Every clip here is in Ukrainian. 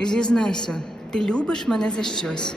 Зізнайся, ти любиш мене за щось.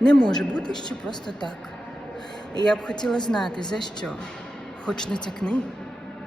Не може бути, що просто так. І я б хотіла знати, за що. Хоч натякни,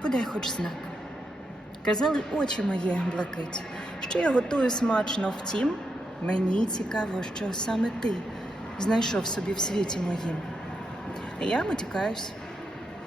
подай хоч знак. Казали очі моє блакить, що я готую смачно, втім, мені цікаво, що саме ти знайшов собі в світі моїм. Я матюкаюсь,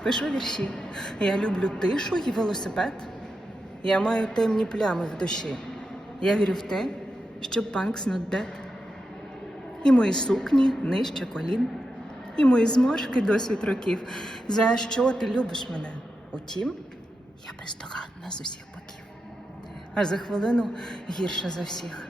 пишу вірші. Я люблю тишу і велосипед. Я маю темні плями в душі. Я вірю в те, що панкс dead. І мої сукні нижче колін, і мої зморшки досвід років. За що ти любиш мене? Утім, я бездоганна з усіх боків. А за хвилину гірша за всіх.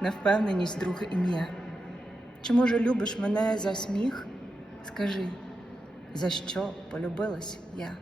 Невпевненість друге ім'я. Чи може любиш мене за сміх? Скажи, за що полюбилась я?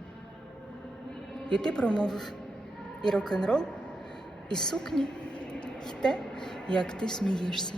І ти промовив і рок-н-рол, і сукні, і те, як ти смієшся.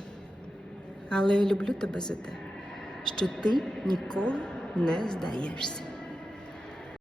Але я люблю тебе за те, що ти ніколи не здаєшся.